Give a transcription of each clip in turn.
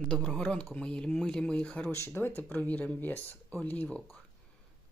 Доброго ранку, мої милі мої хороші. Давайте провіримо вес олівок.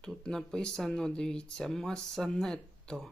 Тут написано, дивіться, маса нетто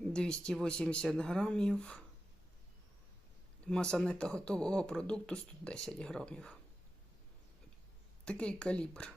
280 грамів. Маса нетто готового продукту 110 грамів. Такий калібр.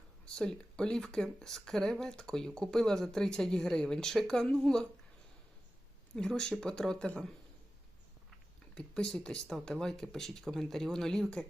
Олівки з креветкою. Купила за 30 гривень. Шиканула. Гроші потратила. Підписуйтесь, ставте лайки, пишіть коментарі. Вон олівки.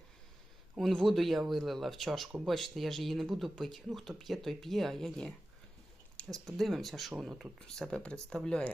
Вон воду я вилила в чашку. Бачите, я ж її не буду пити. Ну, хто п'є, той п'є, а я ні. Зараз подивимося, що воно тут себе представляє.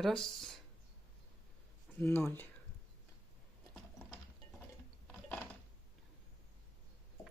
Раз. Ноль.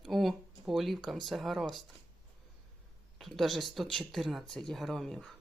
О, по олівкам все гаразд. Тут навіть 114 грамів.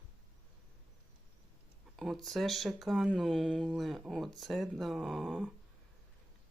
Оце шиканули. Оце да.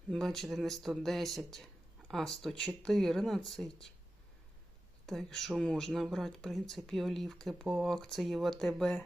Бачите, не 110, а 114. Так що можна брати, в принципі, олівки по акції в АТБ.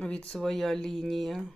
Від своя лінія.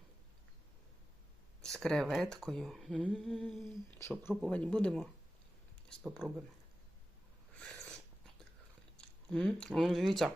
З креветкою. М, Що, пробувати будемо? Спробуємо. Дивіться.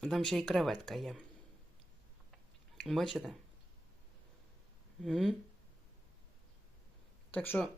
Там ще й креветка є. Бачите? М? Так що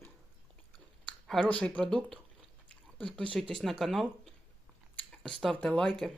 хороший продукт. Підписуйтесь на канал, ставте лайки,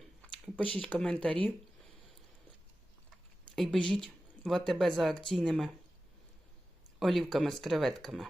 пишіть коментарі і біжіть в АТБ за акційними олівками з креветками.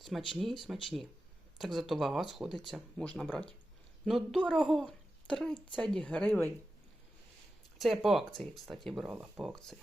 Смачні, смачні. Так зато вага сходиться, можна брати. Ну, дорого, 30 гривень. Це я по акції, кстати, брала по акції.